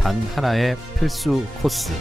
단 하나의 필수 코스.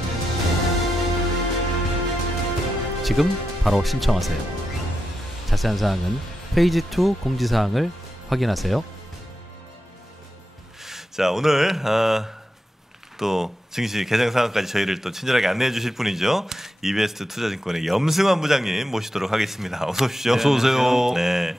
지금 바로 신청하세요. 자세한 사항은 페이지 2 공지사항을 확인하세요. 자 오늘 아, 또 증시 개장 상황까지 저희를 또 친절하게 안내해 주실 분이죠. 이베스트 투자증권의 염승환 부장님 모시도록 하겠습니다. 어서 오십시오. 어서 오세요. 네.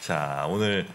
자 오늘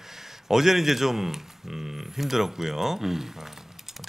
어제는 이제 좀 음, 힘들었고요. 음.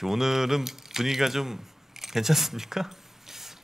오늘은 분위기가 좀 괜찮습니까?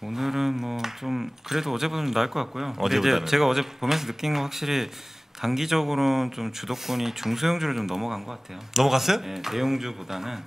오늘은 뭐 좀 그래도 어제보다는 좀 나을 것 같고요. 어제보다는. 제가 어제 보면서 느낀 건 확실히 단기적으로는 좀 주도권이 중소형주로 좀 넘어간 것 같아요. 넘어갔어요? 예, 대형주보다는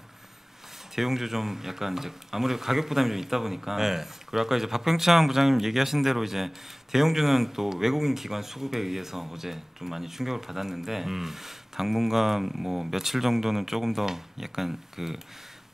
대형주 좀 약간 이제 아무래도 가격 부담이 좀 있다 보니까 네. 그리고 아까 이제 박병창 부장님 얘기하신 대로 이제 대형주는 또 외국인 기관 수급에 의해서 어제 좀 많이 충격을 받았는데 음. 당분간 뭐 며칠 정도는 조금 더 약간 그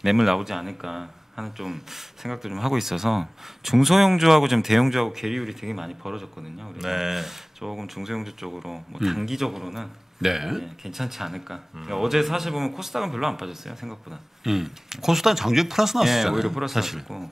매물 나오지 않을까 하는 좀 생각도 좀 하고 있어서 중소형주하고 좀 대형주하고 괴리율이 되게 많이 벌어졌거든요. 그래서 네. 조금 중소형주 쪽으로 뭐 음. 단기적으로는 네. 예, 괜찮지 않을까. 그러니까 어제 사실 보면 코스닥은 별로 안 빠졌어요 생각보다. 음. 코스닥 장중에 플러스 예, 나왔잖아요. 오히려 플러스 사실. 났고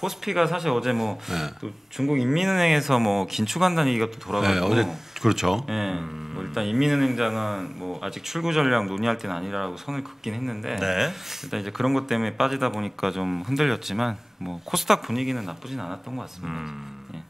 코스피가 사실 어제 뭐또 네. 중국 인민은행에서 뭐 긴축한다는 얘기가 또 네, 돌아가고. 어제 그렇죠. 예, 뭐 일단 인민은행장은 뭐 아직 출구 전략 논의할 때는 아니라고 선을 긋긴 했는데 네. 일단 이제 그런 것 때문에 빠지다 보니까 좀 흔들렸지만 뭐 코스닥 분위기는 나쁘진 않았던 것 같습니다. 음. 예.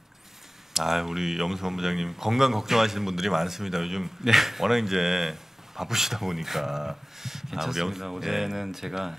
아 우리 염승환 부장님 건강 걱정하시는 분들이 많습니다. 요즘 네. 워낙 이제 바쁘시다 보니까 아, 괜찮습니다. 염- 어제는 제가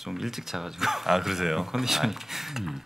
좀 일찍 자가지고 아 그러세요. 컨디션이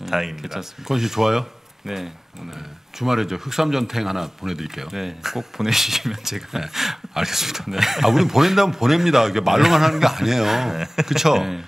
예, 다행입니다. 괜찮습니다. 건시 좋아요. 네 오늘 주말에 저 흑삼전탱 하나 보내드릴게요. 네꼭 보내주시면 제가 네, 알겠습니다. 네. 아, 우리는 보낸다면 보냅니다. 이게 말로만 하는 게 아니에요. 그렇죠? 네.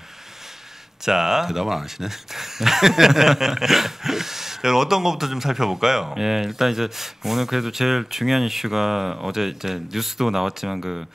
자, 대답을 안 하시네. 그럼 어떤 것부터 좀 살펴볼까요? 예, 일단 이제 오늘 그래도 제일 중요한 이슈가 어제 이제 뉴스도 나왔지만 그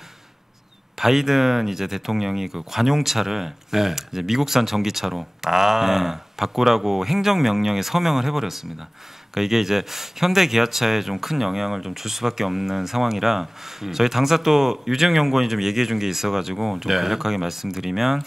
바이든 이제 대통령이 그 관용차를 네. 이제 미국산 전기차로 아, 예, 바꾸라고 행정 명령에 서명을 해버렸습니다. 그러니까 이게 이제 현대 기아차에 좀 큰 영향을 좀 줄 수밖에 없는 상황이라 저희 당사 또 유정 연구원이 좀 얘기해 준 게 있어가지고 좀 네. 간략하게 말씀드리면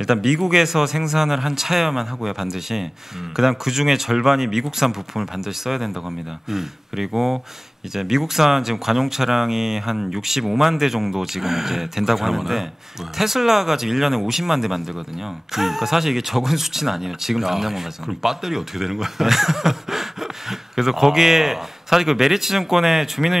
일단 미국에서 생산을 한 차여야만 하고요 반드시 음. 그다음 그 중에 절반이 미국산 부품을 반드시 써야 된다고 합니다. 음. 그리고 이제 미국산 지금 관용 차량이 한 65만 대 정도 지금 이제 된다고 그렇구나. 하는데 네. 테슬라가 지금 1년에 50만 대 만들거든요. 그러니까 사실 이게 적은 수치는 아니에요. 지금 야, 당장만 봐서. 그럼 배터리 어떻게 되는 거야? 그래서 거기에 사실 그 메리츠 증권의 주민은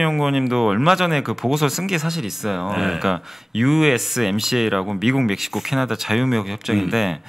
연구원님도 얼마 전에 그 보고서를 쓴 게 사실 있어요. 네. 그러니까 USMCA라고 미국, 멕시코, 캐나다 자유무역 협정인데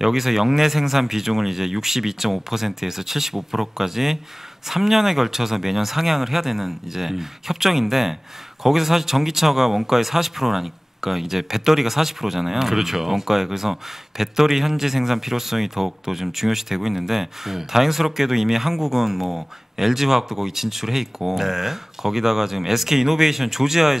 여기서 영내 생산 비중을 이제 62.5%에서 75%까지 3년에 걸쳐서 매년 상향을 해야 되는 이제 음. 협정인데 거기서 사실 전기차가 원가의 40%라니까 이제 배터리가 40%잖아요. 그렇죠. 원가에 그래서 배터리 현지 생산 필요성이 더욱 더 좀 중요시되고 있는데 네. 다행스럽게도 이미 한국은 뭐 LG 화학도 거기 진출해 있고 네, 거기다가 지금 SK 이노베이션 조지아에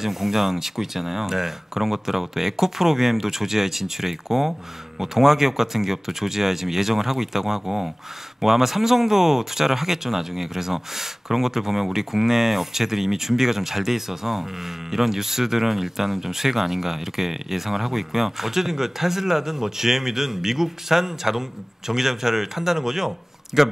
지금 공장 짓고 있잖아요. 네. 그런 것들하고 또 에코프로 BM도 조지아에 진출해 있고 음. 뭐 동아 기업 같은 기업도 조지아에 지금 예정을 하고 있다고 하고 뭐 아마 삼성도 투자를 하겠죠 나중에 그래서 그런 것들 보면 우리 국내 업체들이 이미 준비가 좀 잘 돼 있어서 음. 이런 뉴스들은 일단은 좀 수혜가 아닌가 이렇게 예상을 하고 있고요. 어쨌든 그 테슬라든 뭐 GM이든 미국산 자동 전기 자동차를 탄다는 거죠? 그러니까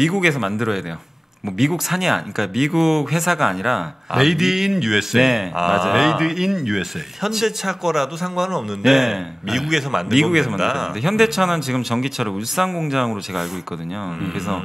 미국에서 만들어야 돼요. 뭐 미국 산이 아, 그러니까 미국 회사가 아니라 made in USA. 네 아. 맞아요. made in USA. 현대차 거라도 상관은 없는데 네. 미국에서 만든 미국에서 겁니다. 만들었는데 현대차는 지금 전기차를 울산 공장으로 제가 알고 있거든요. 음. 그래서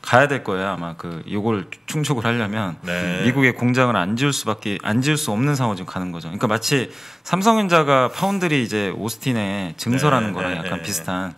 가야 될 거예요 아마 그 요걸 충족을 하려면 네. 미국의 공장을 안 지을 수밖에 안 지을 수 없는 상황을 지금 가는 거죠. 그러니까 마치 삼성전자가 파운드리 이제 오스틴에 증설하는 네, 거랑 네, 약간 네. 비슷한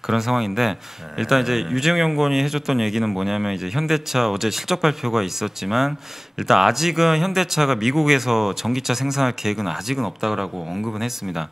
그런 상황인데 일단 이제 유재용 연구원이 해줬던 얘기는 뭐냐면 이제 현대차 어제 실적 발표가 있었지만 일단 아직은 현대차가 미국에서 전기차 생산할 계획은 아직은 없다라고 언급은 했습니다.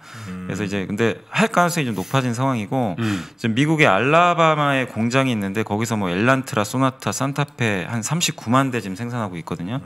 그래서 이제 근데 할 가능성이 좀 높아진 상황이고 음. 지금 미국의 알라바마에 공장이 있는데 거기서 뭐 엘란트라, 소나타, 산타페 한 39만 대 지금 생산하고 있거든요.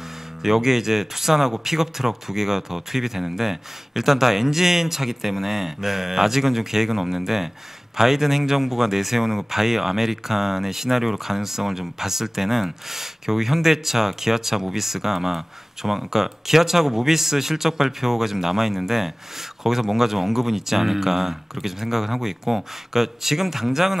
여기에 이제 투싼하고 픽업 트럭 두 개가 더 투입이 되는데 일단 다 엔진 차기 때문에 네. 아직은 좀 계획은 없는데 바이든 행정부가 내세우는 그 Buy American의 시나리오로 가능성을 좀 봤을 때는 결국 현대차, 기아차, 모비스가 아마 조만 그러니까 기아차하고 모비스 실적 발표가 좀 남아 있는데 거기서 뭔가 좀 언급은 있지 않을까 그렇게 좀 생각을 하고 있고 그러니까 지금 당장은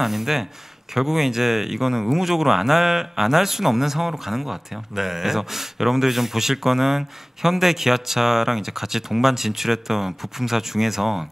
아닌데 결국에 이제 이거는 의무적으로 안 할 안 할 수는 없는 상황으로 가는 것 같아요. 네. 그래서 여러분들이 좀 보실 거는 현대 기아차랑 이제 같이 동반 진출했던 부품사 중에서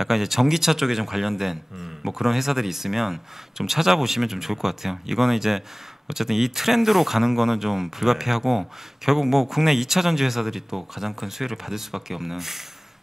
약간 이제 전기차 쪽에 좀 관련된 음. 뭐 그런 회사들이 있으면 좀 찾아보시면 좀 좋을 것 같아요. 이거는 이제 어쨌든 이 트렌드로 가는 거는 좀 불가피하고 결국 뭐 국내 2차 전지 회사들이 또 가장 큰 수혜를 받을 수밖에 없는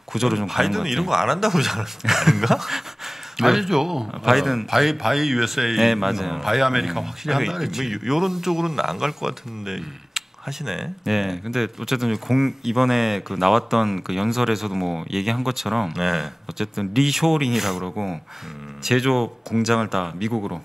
구조로 좀 같아요. 이런 거 안 한다고 그러지 않았- 아닌가? 아니죠. 아, 바이든- 어, Buy Buy USA, 네, 맞아요. 뭐 Buy America 확실히 한다 아니, 그랬지. 뭐 요런 쪽으로는 안 갈 것 같은데 하시네. 네, 근데 어쨌든 공 이번에 그 나왔던 그 연설에서도 뭐 얘기한 것처럼 네. 어쨌든 리쇼링이라고 그러고 음. 제조 공장을 다 미국으로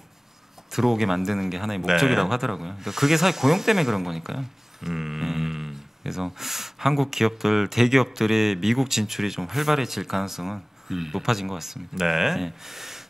들어오게 만드는 게 하나의 목적이라고 네. 하더라고요. 그러니까 그게 사실 고용 때문에 그런 거니까요. 음. 그래서 한국 기업들, 대기업들의 미국 진출이 좀 활발해질 가능성은 음. 높아진 것 같습니다. 네.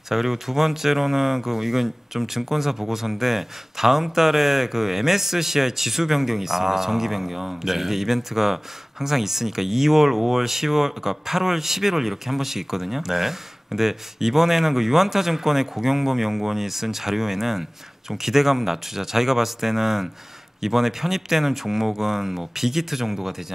예. 자 그리고 두 번째로는 그 이건 좀 증권사 보고서인데 다음 달에 그 MSCI 지수 변경이 있습니다. 아. 정기 변경. 네. 이게 이벤트가 항상 있으니까 2월, 5월, 10월, 그러니까 8월, 11월 이렇게 한 번씩 있거든요. 네. 근데 이번에는 그 유한타 증권의 고경범 연구원이 쓴 자료에는 좀 기대감을 낮추자. 자기가 봤을 때는 이번에 편입되는 종목은 뭐 비기트 정도가 되지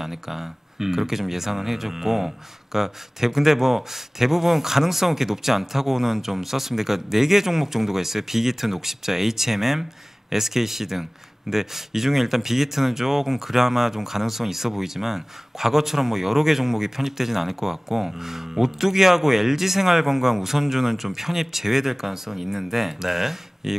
않을까. 음. 그렇게 좀 예상을 해줬고, 그러니까 대, 근데 뭐 대부분 가능성 그렇게 높지 않다고는 좀 썼습니다. 그러니까 네 개 종목 정도가 있어요. 비기트, 녹십자, HMM, SKC 등. 근데 이 중에 일단 비기트는 조금 그나마 좀 가능성이 있어 보이지만 과거처럼 뭐 여러 개 종목이 편입되진 않을 것 같고 음. 오뚜기하고 LG생활건강 우선주는 좀 편입 제외될 가능성은 있는데 네. 이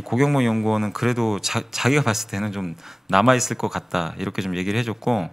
고경모 연구원은 그래도 자, 자기가 봤을 때는 좀 남아 있을 것 같다 이렇게 좀 얘기를 해줬고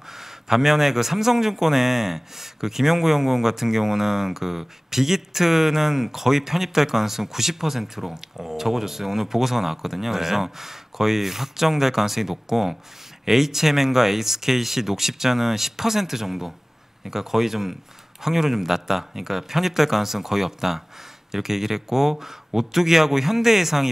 반면에 그 삼성증권의 그 김영구 연구원 같은 경우는 그 비기트는 거의 편입될 가능성 90%로 오. 적어줬어요. 오늘 보고서가 나왔거든요. 네. 그래서 거의 확정될 가능성이 높고 HMN과 SKC 녹십자는 10% 정도. 그러니까 거의 좀 확률은 좀 낮다. 그러니까 편입될 가능성 은 거의 없다. 이렇게 얘기를 했고 오뚜기하고 현대해상이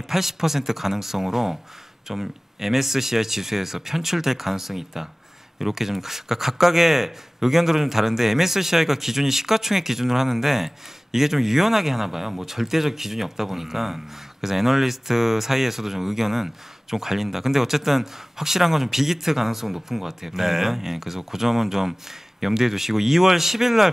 80% 가능성으로 좀 MSCI 지수에서 편출될 가능성이 있다. 이렇게 좀 그러니까 각각의 의견들은 좀 다른데 MSCI가 기준이 시가총액 기준으로 하는데 이게 좀 유연하게 하나 봐요. 뭐 절대적 기준이 없다 보니까 그래서 애널리스트 사이에서도 좀 의견은 좀 갈린다. 근데 어쨌든 확실한 건 좀 비기트 가능성 높은 것 같아요. 편입은. 예, 그래서 그 점은 좀 염두에 두시고 2월 10일 날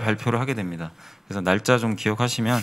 발표를 하게 됩니다. 그래서 날짜 좀 기억하시면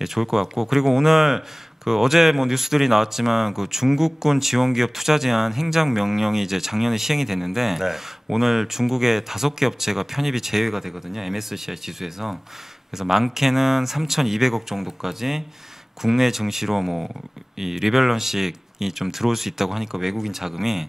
예, 좋을 것 같고 그리고 오늘 그 어제 뭐 뉴스들이 나왔지만 그 중국군 지원기업 투자 제한 행정 명령이 이제 작년에 시행이 됐는데 네. 오늘 중국의 다섯 개 업체가 편입이 제외가 되거든요. MSCI 지수에서. 그래서 많게는 3,200억 정도까지 국내 증시로 뭐 이 리밸런싱이 좀 들어올 수 있다고 하니까 외국인 자금이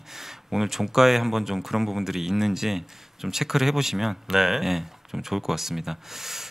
오늘 종가에 한번 좀 그런 부분들이 있는지 좀 체크를 해보시면 네. 예, 좀 좋을 것 같습니다.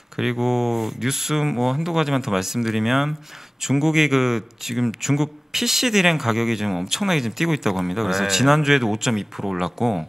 그리고 뉴스 뭐 한두 가지만 더 말씀드리면 중국이 그 지금 중국 PC 디램 가격이 지금 엄청나게 지금 뛰고 있다고 합니다. 그래서 네. 지난주에도 5.2% 올랐고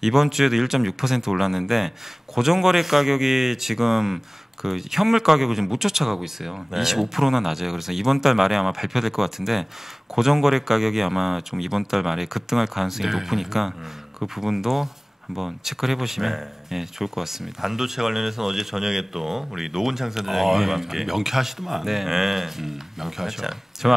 이번 주에도 1.6% 올랐는데 고정거래 가격이 지금 그 현물 가격을 지금 못 쫓아가고 있어요. 네. 25%나 낮아요. 그래서 이번 달 말에 아마 발표될 것 같은데 고정거래 가격이 아마 좀 이번 달 말에 급등할 가능성이 네. 높으니까 음. 그 부분도 한번 체크를 해보시면 네. 예, 좋을 것 같습니다. 반도체 관련해서는 어제 저녁에 또 우리 노은창 아, 선생님과 함께 명쾌하시더만. 네. 네. 음, 명쾌하셔. 저는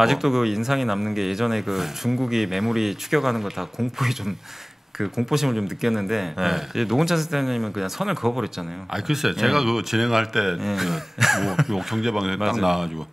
아직도 그 인상이 남는 게 예전에 그 중국이 메모리 추격하는 거 다 공포에 좀 그 공포심을 좀 느꼈는데 네. 노원찬 선생님은 그냥 선을 그어버렸잖아요. 아 글쎄 제가 그 진행할 때 예. 그, 뭐, 요 경제방에 딱. 나와가지고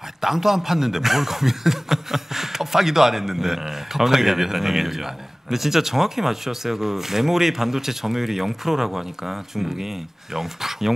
아, 땅도 안 팠는데 뭘 고민하는 거 안 했는데 네. 텁하게 안 얘기했던 했다는 기억이 얘기죠. 근데 진짜 정확히 맞추셨어요. 그 메모리 반도체 점유율이 0%라고 하니까 중국이 0%.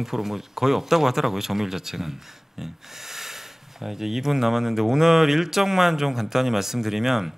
0%뭐 거의 없다고 하더라고요. 점유율 자체가. 예. 자, 이제 2분 남았는데 오늘 일정만 좀 간단히 말씀드리면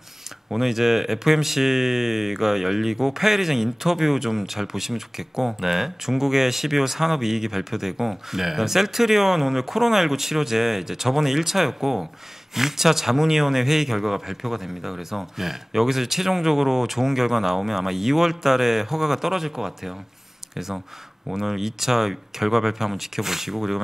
오늘 이제 FMC가 열리고 페이리장 인터뷰 좀 잘 보시면 좋겠고 네. 중국의 12월 산업 이익이 발표되고 네. 셀트리온 오늘 코로나19 치료제 이제 저번에 1차였고 2차 자문위원회 회의 결과가 발표가 됩니다. 그래서 네. 여기서 최종적으로 좋은 결과 나오면 아마 2월 달에 허가가 떨어질 것 같아요. 그래서 오늘 2차 결과 발표 한번 지켜보시고 그리고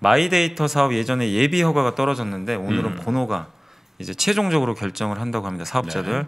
마이데이터 사업 예전에 예비 허가가 떨어졌는데 오늘은 음. 본허가 이제 최종적으로 결정을 한다고 합니다. 사업자들. 네.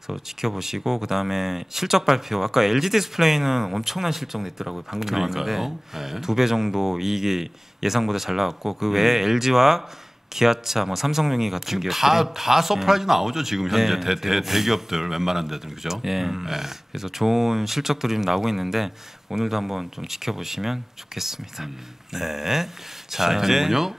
그래서 지켜보시고 그다음에 실적 발표. 아까 LG 디스플레이는 엄청난 실적 냈더라고요. 방금 나왔는데 그러니까요. 네. 두배 정도 이익이 예상보다 잘 나왔고 그 외에 LG와 기아차, 뭐 삼성용이 같은 지금 기업들이 다, 다 surprise 나오죠 지금 현재 네, 대, 대, 대 기업들 웬만한 데들은 그죠? 예. 음. 네. 그래서 좋은 실적들이 좀 나오고 있는데 오늘도 한번 좀 지켜보시면 좋겠습니다. 네. 자 이제 시작하는군요.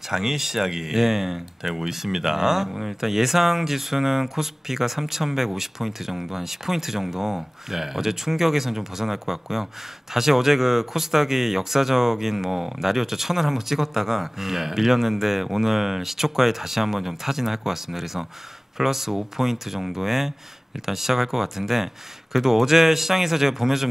장이 시작이 예. 되고 있습니다. 네, 오늘 일단 예상 지수는 코스피가 3,150포인트 정도, 한 10포인트 정도 네. 어제 충격에선 좀 벗어날 것 같고요. 다시 어제 그 코스닥이 역사적인 뭐 날이었죠. 천을 한번 찍었다가 음. 예. 밀렸는데 오늘 시초가에 다시 한번 좀 타진할 것 같습니다. 그래서 플러스 5포인트 정도에 일단 시작할 것 같은데 그래도 어제 시장에서 제가 보면서 좀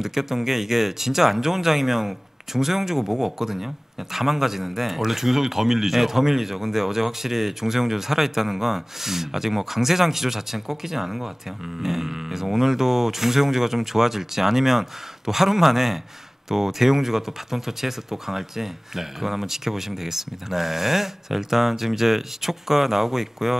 느꼈던 게 이게 진짜 안 좋은 장이면 중소형주고 뭐고 없거든요. 그냥 다 망가지는데 원래 중성이 더 밀리죠. 네, 더 밀리죠. 근데 어제 확실히 중소형주도 살아 있다는 건 음. 아직 뭐 강세장 기조 자체는 꺾이진 않은 것 같아요. 음. 네, 그래서 오늘도 중소형주가 좀 좋아질지 아니면 또 하루 만에 또 대형주가 또 바톤 터치해서 또 강할지 네. 그건 한번 지켜보시면 되겠습니다. 네. 자 일단 지금 이제 시초가 나오고 있고요.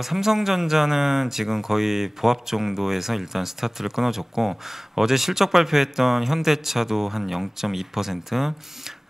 삼성전자는 지금 거의 보합 정도에서 일단 스타트를 끊어줬고 어제 실적 발표했던 현대차도 한 0.2%,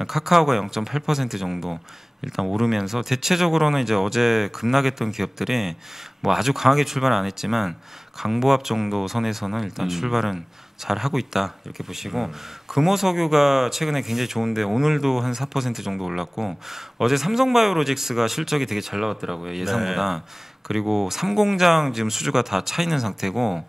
카카오가 0.8% 정도 일단 오르면서 대체적으로는 이제 어제 급락했던 기업들이 뭐 아주 강하게 출발 안 했지만 강보합 정도 선에서는 일단 음. 출발은 잘 하고 있다 이렇게 보시고 음. 금호석유가 최근에 굉장히 좋은데 오늘도 한 4% 정도 올랐고 어제 삼성바이오로직스가 실적이 되게 잘 나왔더라고요 예상보다 그리고 3공장 지금 수주가 다 차 있는 상태고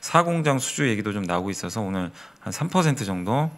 4공장 수주 얘기도 좀 나오고 있어서 오늘 한 3% 정도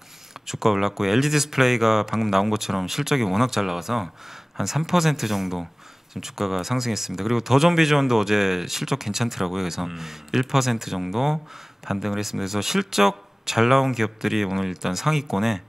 주가 올랐고 LG 디스플레이가 방금 나온 것처럼 실적이 워낙 잘 나와서 한 3% 정도 지금 주가가 상승했습니다. 그리고 더존비전도 어제 실적 괜찮더라고요. 그래서 음. 1% 정도 반등을 했습니다. 그래서 실적 잘 나온 기업들이 오늘 일단 상위권에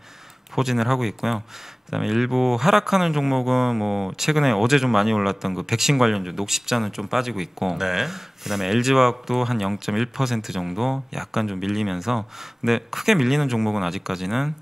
포진을 하고 있고요. 그다음에 일부 하락하는 종목은 뭐 최근에 어제 좀 많이 올랐던 그 백신 관련주 녹십자는 좀 빠지고 있고 네. 그다음에 LG화학도 한 0.1% 정도 약간 좀 밀리면서 근데 크게 밀리는 종목은 아직까지는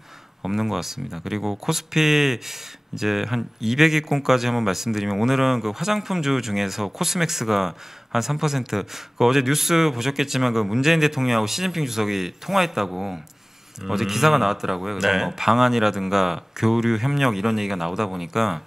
없는 것 같습니다. 그리고 코스피 이제 한 200위권까지 한번 말씀드리면 오늘은 그 화장품주 중에서 코스맥스가 한 3%. 그 어제 뉴스 보셨겠지만 그 문재인 대통령하고 시진핑 주석이 통화했다고 어제 음. 기사가 나왔더라고요. 그래서 네. 뭐 방안이라든가 교류 협력 이런 얘기가 나오다 보니까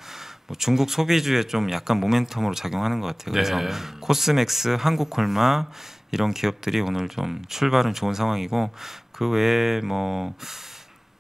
뭐 중국 소비주에 좀 약간 모멘텀으로 작용하는 것 같아요. 그래서 네. 코스맥스, 한국콜마 이런 기업들이 오늘 좀 출발은 좋은 상황이고 그 외에 뭐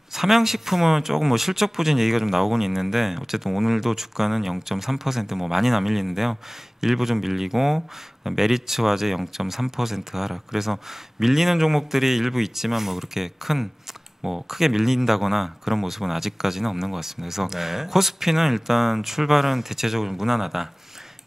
삼양식품은 조금 뭐 실적 부진 얘기가 좀 나오곤 있는데 어쨌든 오늘도 주가는 0.3%뭐 많이는 안 밀리는데요. 일부 좀 밀리고 메리츠 화재 0.3% 하락. 그래서 밀리는 종목들이 일부 있지만 뭐 그렇게 큰 뭐 크게 밀린다거나 그런 모습은 아직까지는 없는 것 같습니다. 그래서 네. 코스피는 일단 출발은 대체적으로 무난하다.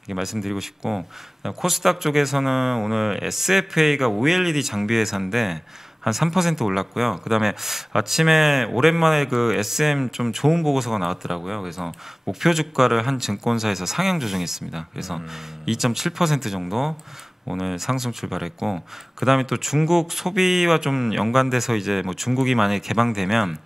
이렇게 말씀드리고 싶고 코스닥 쪽에서는 오늘 SFA가 OLED 장비 회사인데 한 3% 올랐고요. 그다음에 아침에 오랜만에 그 SM 좀 좋은 보고서가 나왔더라고요. 그래서 목표 주가를 한 증권사에서 상향 조정했습니다. 그래서 음. 2.7% 정도 오늘 상승 출발했고 그다음에 또 중국 소비와 좀 연관돼서 이제 뭐 중국이 만약에 개방되면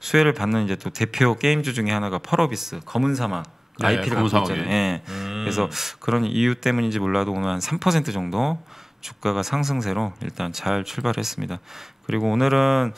수혜를 받는 이제 또 대표 게임주 중에 하나가 펄어비스 검은 사막 네, IP를 검은 갖고. 있잖아요. 예. 음. 그래서 그런 이유 때문인지 몰라도 오늘 한 3% 정도 주가가 상승세로 일단 잘 출발했습니다. 그리고 오늘은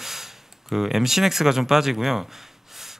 그 MC넥스가 좀 빠지고요.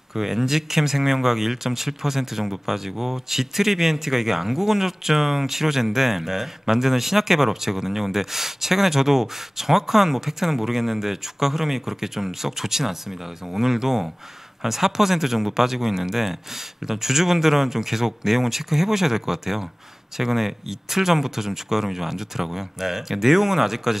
그 엔지캠 생명과학이 1.7% 정도 빠지고 지트리비엔티가 이게 안구건조증 치료제인데 네. 만드는 신약 개발 업체거든요. 근데 최근에 저도 정확한 뭐 팩트는 모르겠는데 주가 흐름이 그렇게 좀 썩 좋지는 않습니다. 그래서 오늘도 한 4% 정도 빠지고 있는데 일단 주주분들은 좀 계속 내용을 체크해 보셔야 될 것 같아요. 최근에 이틀 전부터 좀 주가 흐름이 좀 안 좋더라고요. 네. 내용은 아직까지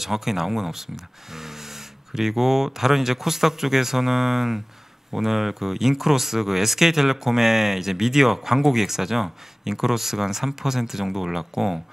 정확하게 나온 건 없습니다. 그리고 다른 이제 코스닥 쪽에서는 오늘 그 인크로스 그 SK텔레콤의 이제 미디어 광고 기획사죠. 인크로스가 한 3% 정도 올랐고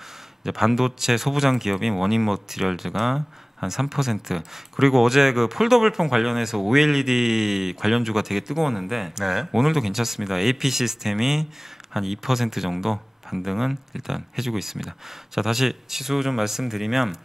이제 반도체 소부장 기업인 원익 머티리얼즈가 한 3% 그리고 어제 그 폴더블폰 관련해서 OLED 관련주가 되게 뜨거웠는데 네. 오늘도 괜찮습니다. AP 시스템이 한 2% 정도 반등은 일단 해주고 있습니다. 자 다시 지수 좀 말씀드리면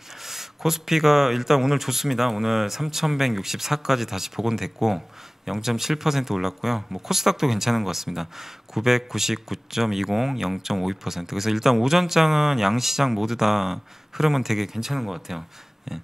코스피가 일단 오늘 좋습니다. 오늘 3,164까지 다시 복원됐고 0.7% 올랐고요. 뭐 코스닥도 괜찮은 것 같습니다. 999.20, 0.52%. 그래서 일단 오전장은 양 시장 모두 다 흐름은 되게 괜찮은 것 같아요. 예.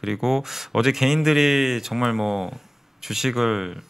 그리고 어제 개인들이 정말 뭐 주식을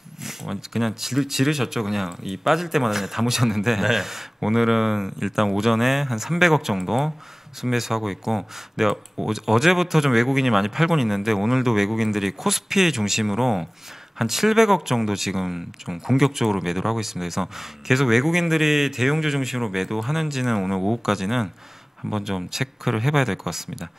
완- 그냥 지르, 지르 셨죠. 그냥 이 빠질 때마다 그냥 담으셨는데 네. 오늘은 일단 오전에 한 300억 정도 순매수하고 있고 근데 어- 어제부터 좀 외국인이 많이 팔곤 있는데 오늘도 외국인들이 코스피 중심으로 한 700억 정도 지금 좀 공격적으로 매도를 하고 있습니다. 그래서 계속 외국인들이 대형주 중심으로 매도하는지는 오늘 오후까지는 한번 좀 체크를 해봐야 될 것 같습니다.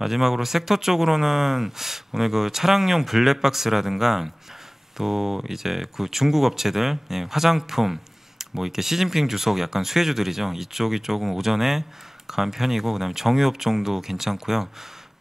마지막으로 섹터 쪽으로는 오늘 그 차량용 블랙박스라든가 또 이제 그 중국 업체들 예, 화장품 뭐 이렇게 시진핑 주석 약간 수혜주들이죠. 이쪽이 조금 오전에 간 편이고 그다음에 정유업 정도 괜찮고요.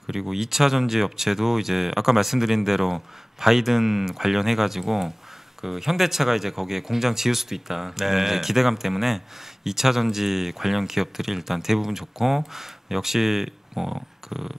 그리고 2차 전지 업체도 이제 아까 말씀드린 대로 바이든 관련해 가지고 그 현대차가 이제 거기에 공장 지을 수도 있다. 네. 기대감 때문에 2차 전지 관련 기업들이 일단 대부분 좋고 역시 뭐 그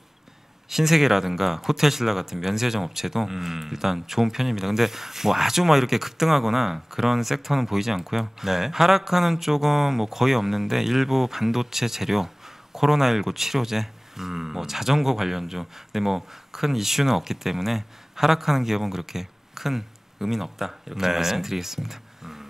신세계라든가 호텔신라 같은 면세점 업체도 음. 일단 좋은 편입니다. 근데 뭐 아주 막 이렇게 급등하거나 그런 섹터는 보이지 않고요. 네. 하락하는 쪽은 뭐 거의 없는데 일부 반도체 재료, 코로나19 치료제, 음. 뭐 자전거 관련주. 근데 뭐 큰 이슈는 없기 때문에 하락하는 기업은 그렇게 큰 의미는 없다 이렇게 네. 말씀드리겠습니다.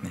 네.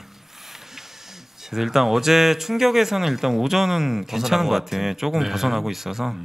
그래서 일단 어제 충격에서는 일단 오전은 괜찮은 것것 같아요. 같은. 조금 네. 벗어나고 있어서.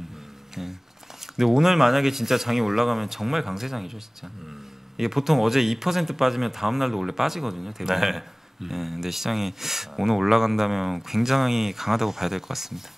네. 근데 오늘 만약에 진짜 장이 올라가면 정말 강세장이죠, 진짜. 음. 이게 보통 어제 2% 빠지면 다음 날도 원래 빠지거든요, 대부분. 네. 예, 근데 시장이 오늘 올라간다면 굉장히 강하다고 봐야 될 것 같습니다.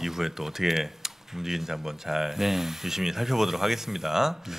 이후에 또 어떻게 움직이는지 한번 잘 네. 유심히 살펴보도록 하겠습니다. 네.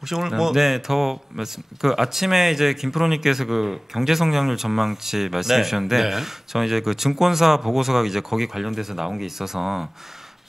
혹시 오늘 뭐 네, 더 말씀. 그 아침에 이제 김프로님께서 그 경제 성장률 전망치 말씀해 네. 주셨는데 네. 저는 이제 그 증권사 보고서가 이제 거기 관련돼서 나온 게 있어서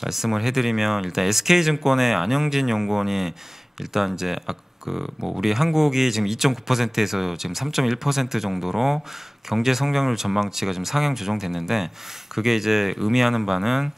말씀을 해드리면 일단 SK증권의 안영진 연구원이 일단 이제 그뭐 우리 한국이 지금 2.9%에서 지금 3.1% 정도로 경제 성장률 전망치가 좀 상향 조정됐는데 그게 이제 의미하는 바는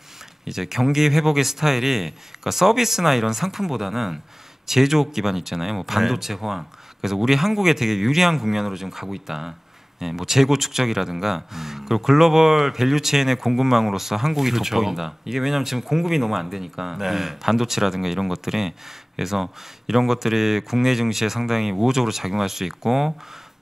이제 경기 회복의 스타일이 그러니까 서비스나 이런 상품보다는 제조업 기반 있잖아요. 뭐 반도체 호황. 그래서 우리 한국에 되게 유리한 국면으로 지금 가고 있다. 예, 뭐 재고 축적이라든가 그리고 글로벌 value chain의 공급망으로서 한국이 그렇죠. 돋보인다. 이게 왜냐하면 지금 공급이 너무 안 되니까 네. 반도체라든가 이런 것들이 그래서 이런 것들이 국내 증시에 상당히 우호적으로 작용할 수 있고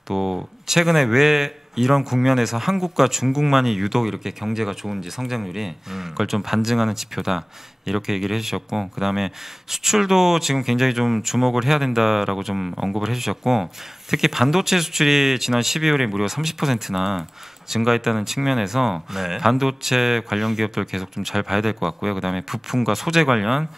또 최근에 왜 이런 국면에서 한국과 중국만이 유독 이렇게 경제가 좋은지 성장률이 음. 그걸 좀 반증하는 지표다 이렇게 얘기를 해주셨고 그 다음에 수출도 지금 굉장히 좀 주목을 해야 된다라고 좀 언급을 해주셨고 특히 반도체 수출이 지난 12월에 무려 30%나 증가했다는 측면에서 네. 반도체 관련 기업들 계속 좀 잘 봐야 될 것 같고요. 그 다음에 부품과 소재 관련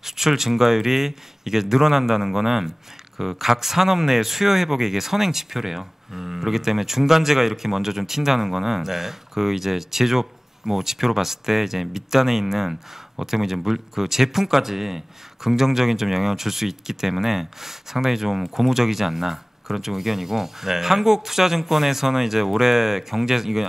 수출 증가율이 이게 늘어난다는 거는 그 각 산업 내 수요 회복의 이게 선행 지표래요. 음. 그렇기 때문에 중간재가 이렇게 먼저 좀 튄다는 거는 네. 그 이제 제조업 뭐 지표로 봤을 때 이제 밑단에 있는 어떻게 보면 이제 물 그 제품까지 긍정적인 좀 영향을 줄 수 있기 때문에 상당히 좀 고무적이지 않나 그런 좀 의견이고 네. 한국투자증권에서는 이제 올해 경제 이거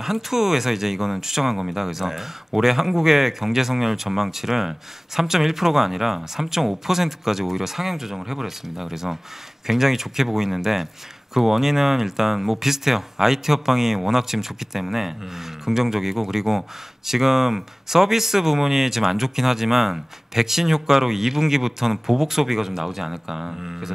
한투에서 이제 이거는 추정한 겁니다. 그래서 네. 올해 한국의 경제 성장률 전망치를 3.1%가 아니라 3.5%까지 오히려 상향 조정을 해버렸습니다. 그래서 굉장히 좋게 보고 있는데 그 원인은 일단 뭐 비슷해요. IT 업황이 워낙 지금 좋기 때문에 음. 긍정적이고 그리고 지금 서비스 부문이 지금 안 좋긴 하지만 백신 효과로 2분기부터는 보복 소비가 좀 나오지 않을까. 음. 그래서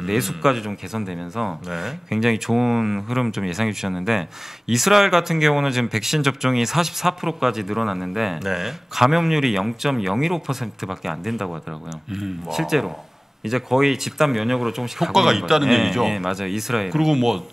내수까지 좀 개선되면서 네. 굉장히 좋은 흐름 좀 예상해 주셨는데 이스라엘 같은 경우는 지금 백신 접종이 44%까지 늘어났는데 네. 감염률이 0.015%밖에 안 된다고 하더라고요. 음. 실제로 이제 거의 집단 면역으로 조금씩 효과가 있다는 거예요. 얘기죠? 예, 예, 맞아요. 이스라엘. 그리고 뭐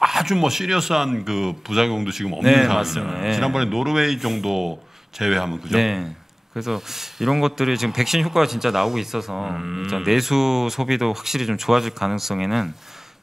아주 뭐 시리어스한 그 부작용도 지금 없는 네, 상황이잖아요. 맞습니다. 예. 지난번에 노르웨이 정도 제외하면 그죠? 네. 그래서 이런 것들이 지금 백신 효과가 진짜 나오고 있어서 음. 일단 내수 소비도 확실히 좀 좋아질 가능성에는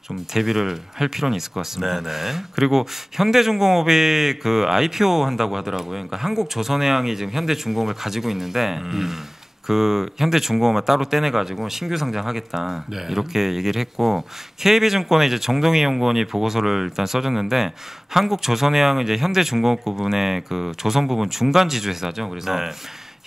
좀 대비를 할 필요는 있을 것 같습니다. 네네. 그리고 현대중공업이 그 IPO 한다고 하더라고요. 그러니까 한국조선해양이 지금 현대중공업을 가지고 있는데 음. 그 현대중공업을 따로 떼내 가지고 신규 상장하겠다 네. 이렇게 얘기를 했고 KB증권에 이제 정동희 연구원이 보고서를 일단 써줬는데 한국조선해양은 이제 현대중공업 부분의 그 조선 부분 중간 지주 회사죠. 그래서 네.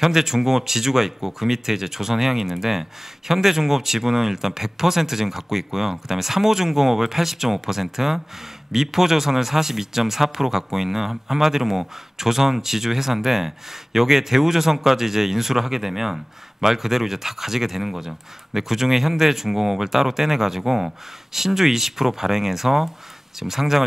현대중공업 지주가 있고 그 밑에 이제 조선해양이 있는데 현대중공업 지분은 일단 100% 지금 갖고 있고요. 그다음에 삼호중공업을 80.5%, 미포조선을 42.4% 갖고 있는 한- 한마디로 뭐 조선 지주 회사인데 여기에 대우조선까지 이제 인수를 하게 되면 말 그대로 이제 다 가지게 되는 거죠. 근데 그 중에 현대중공업을 따로 떼내 가지고 신주 20% 발행해서 지금 상장을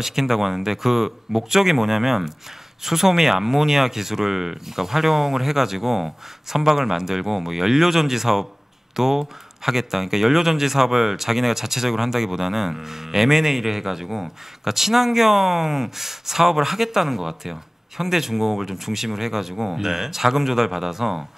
시킨다고 하는데 그 목적이 뭐냐면 수소미 암모니아 기술을 그러니까 활용을 해가지고 선박을 만들고 뭐 연료 전지 사업도 하겠다. 그러니까 연료 전지 사업을 자기네가 자체적으로 한다기보다는 음. M&A를 해가지고 그러니까 친환경 사업을 하겠다는 것 같아요. 현대중공업을 좀 중심으로 해가지고 네. 자금 조달 받아서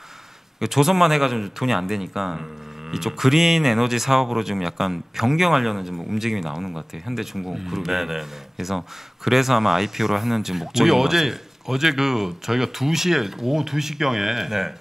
조선만 해가지고 돈이 안 되니까 음. 이쪽 그린 에너지 사업으로 지금 약간 변경하려는 좀 움직임이 나오는 것 같아요. 현대중공업 그룹이. 네네네. 그래서 그래서 아마 IPO를 하는 지금 목적인 우리 것 어제 어제 그 저희가 2시에 오후 2시경에 네.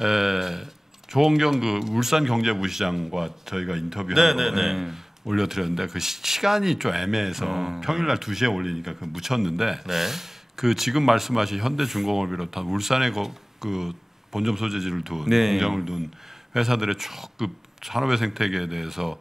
에, 조원경 그 울산 경제부시장과 저희가 인터뷰한 네, 거 네. 음. 올려드렸는데 그 시- 시간이 좀 애매해서 음. 평일날 2시에 올리니까 그 묻혔는데 네. 그 지금 말씀하신 현대중공업을 비롯한 울산에 거- 그 본점 소재지를 둔 네. 공장을 둔 회사들의 쭉그 산업의 생태계에 대해서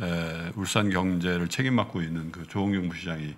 에, 울산 경제를 책임 맡고 있는 그 조홍경 부시장이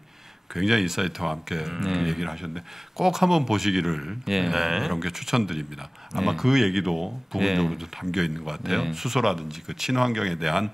굉장히 인사이트와 함께 그 네. 얘기를 하셨는데 꼭 한번 보시기를 예. 에, 네. 이런 게 추천드립니다. 아마 네. 그 얘기도 부분적으로 네. 도 담겨 있는 것 같아요. 네. 수소라든지 그 친환경에 대한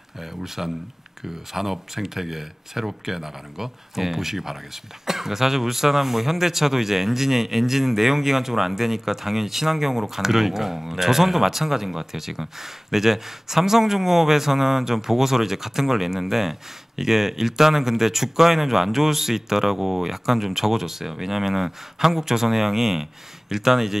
에, 울산 그 산업 생태계 새롭게 나가는 거 한번 네. 보시기 바라겠습니다. 그러니까 사실 울산은 뭐 현대차도 이제 엔진이 엔진 내연기관 쪽으로 안 되니까 당연히 친환경으로 가는 그러니까. 거고 네. 조선도 마찬가지인 것 같아요 지금. 근데 이제 삼성중공업에서는 좀 보고서를 이제 같은 걸 냈는데 이게 일단은 근데 주가에는 좀 안 좋을 수 있다라고 약간 좀 적어줬어요. 왜냐하면은 한국조선해양이 일단은 이제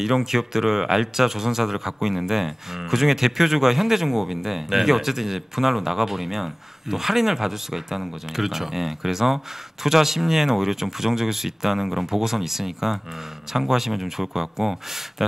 이런 기업들을 알짜 조선사들을 갖고 있는데 음. 그 중에 대표주가 현대중공업인데 네, 이게 네. 어쨌든 이제 분할로 나가버리면 또 할인을 받을 수가 있다는 거죠. 약간. 그렇죠. 예, 그래서 투자 심리에는 오히려 좀 부정적일 수 있다는 그런 보고서는 있으니까 음. 참고하시면 좀 좋을 것 같고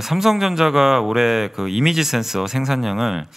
삼성전자가 올해 그 이미지 센서 생산량을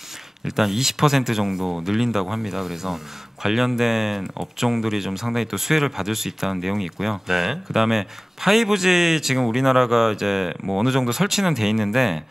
일단 20% 정도 늘린다고 합니다. 그래서 음. 관련된 업종들이 좀 상당히 또 수혜를 받을 수 있다는 내용이 있고요. 네. 그다음에 5G 지금 우리나라가 이제 뭐 어느 정도 설치는 돼 있는데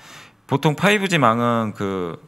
보통 5G 망은 그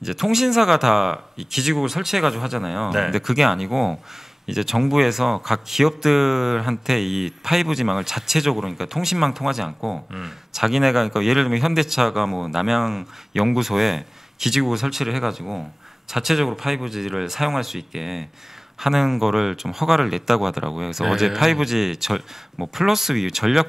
이제 통신사가 다이 기지국을 설치해 가지고 하잖아요. 네. 근데 그게 아니고 이제 정부에서 각 기업들한테 이 5G망을 자체적으로 그러니까 통신망 통하지 않고 음. 자기네가 그러니까 예를 들면 현대차가 뭐 남양 연구소에 기지국을 설치를 해 가지고 자체적으로 5G를 사용할 수 있게 하는 거를 좀 허가를 냈다고 하더라고요. 그래서 네. 어제 5G 절, 뭐 플러스 위 전략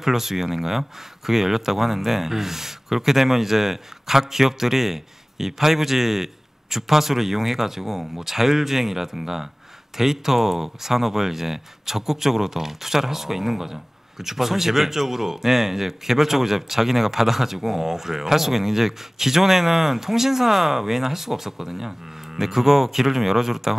플러스 위원회인가요? 그게 열렸다고 하는데 음. 그렇게 되면 이제 각 기업들이 이 5G 주파수를 이용해 가지고 뭐 자율주행이라든가 데이터 산업을 이제 적극적으로 더 투자를 할 수가 있는 거죠. 그 주파수 손쉽게. 개별적으로. 네, 이제 개별적으로 이제 자기네가 받아가지고 어. 할 수가 있는 이제 기존에는 통신사 외에는 할 수가 없었거든요. 음. 근데 그거 길을 좀 열어줬다고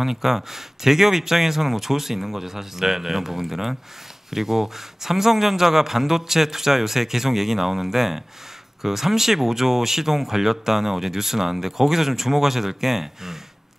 하니까 대기업 입장에서는 뭐 좋을 수 있는 거죠 사실상. 네네. 이런 부분들은. 그리고 삼성전자가 반도체 투자 요새 계속 얘기 나오는데 그 35조 시동 걸렸다는 어제 뉴스 나왔는데 거기서 좀 주목하셔야 될게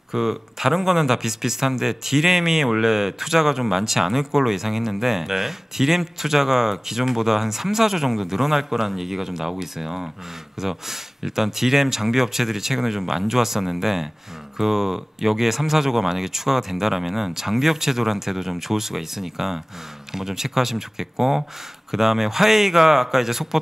그 음. 다른 거는 다 비슷비슷한데 디램이 원래 투자가 좀 많지 않을 걸로 예상했는데 네. 디램 투자가 기존보다 한 3, 4조 정도 늘어날 거라는 얘기가 좀 나오고 있어요. 음. 그래서 일단 디램 장비 업체들이 최근에 좀 안 좋았었는데 음. 그 여기에 3, 4조가 만약에 추가가 된다라면은 장비 업체들한테도 좀 좋을 수가 있으니까 음. 한번 좀 체크하시면 좋겠고 그다음에 화웨이가 아까 이제 속보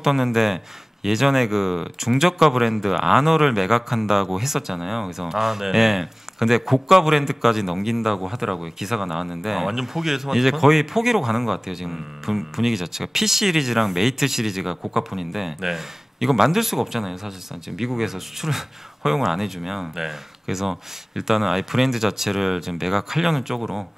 떴는데 예전에 그 중저가 브랜드 아너를 매각한다고 했었잖아요. 그래서 아 네. 예. 근데 고가 브랜드까지 넘긴다고 하더라고요. 기사가 나왔는데 아, 완전 포기해서 이제 거의 포기로 가는 것 같아요. 지금 음. 분, 분위기 자체가 P 시리즈랑 메이트 시리즈가 고가 폰인데 네. 이거 만들 수가 없잖아요. 사실상 지금 미국에서 수출을 허용을 안 해주면 네. 그래서 일단은 아예 브랜드 자체를 좀 매각하려는 쪽으로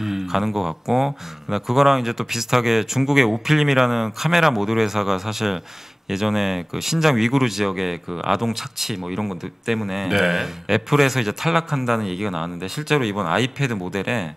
음. 가는 것 같고 그다음 그거랑 이제 또 비슷하게 중국의 오필림이라는 카메라 모듈 회사가 사실 예전에 그 신장 위구르 지역의 그 아동 착취 뭐 이런 것 때문에 네. 애플에서 이제 탈락한다는 얘기가 나왔는데 실제로 이번 아이패드 모델에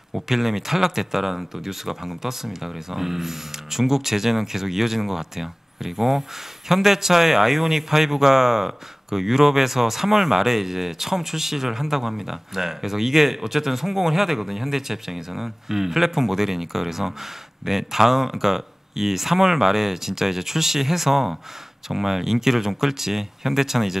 오필렘이 탈락됐다라는 또 뉴스가 방금 떴습니다. 그래서 음. 중국 제재는 계속 이어지는 것 같아요. 그리고 현대차의 아이오닉 5가 그 유럽에서 3월 말에 이제 처음 출시를 한다고 합니다. 네. 그래서 이게 어쨌든 성공을 해야 되거든요. 현대차 입장에서는 음. 플랫폼 모델이니까 그래서 네, 다음 그러니까 이 3월 말에 진짜 이제 출시해서 정말 인기를 좀 끌지 현대차는 이제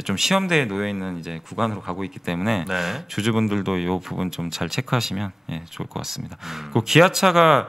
좀 시험대에 놓여 있는 이제 구간으로 가고 있기 때문에 네. 주주분들도 이 부분 좀 잘 체크하시면 예, 좋을 것 같습니다. 음. 그 기아차가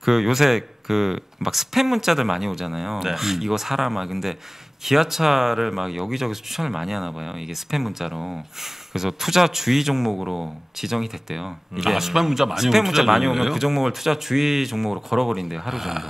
그 요새 그 막 스팸 문자들 많이 오잖아요. 네. 이거 사라 막 근데 기아차를 막 여기저기서 추천을 많이 하나 봐요. 이게 스팸 문자로. 그래서 투자 주의 종목으로 지정이 됐대요. 이게 아, 스팸 문자 많이 스팸 문자 많이 오면? 그 종목을 투자 주의 종목으로 걸어버린대요 하루 정도.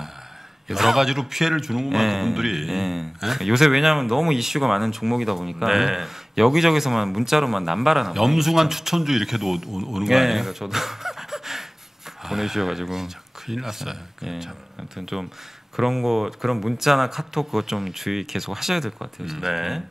여러 가지로 피해를 주는구만 예, 그분들이. 예. 요새 왜냐하면 너무 이슈가 많은 종목이다 보니까 네. 여기저기서만 문자로만 남발하나. 염승한 추천주 이렇게도 오, 오- 오는 거 예, 아니에요? 그러니까 저도 보내주셔가지고 큰일 났어요. 예, 참. 아무튼 좀 그런 거 그런 문자나 카톡 그거 좀 주의 계속 하셔야 될 것 같아요. 진짜. 네.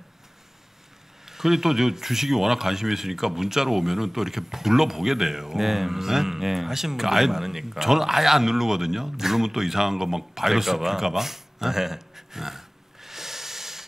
그리고 또저 주식이 워낙 관심이 있으니까 문자로 오면은 또 이렇게 눌러 보게 돼요. 네, 음, 예. 하신 그 분들이 아예 많으니까. 저는 아예 안 누르거든요. 누르면 또 이상한 거 막 바이러스 될까 봐. 될까봐. 네.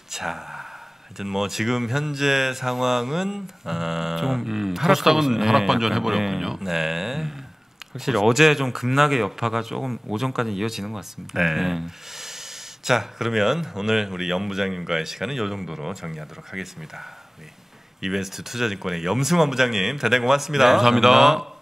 자, 하여튼 뭐 지금 현재 상황은 어, 좀 음, 하락하고 코스닥은 있어요. 하락 예, 반전 해버렸군요. 네. 확실히 어제 좀 급락의 여파가 조금 오전까지 이어지는 것 같습니다. 네. 예. 자, 그러면 오늘 우리 연 부장님과의 시간은 이 정도로 정리하도록 하겠습니다. 우리 이베스트 투자증권의 염승환 부장님 대단히 고맙습니다. 감사합니다.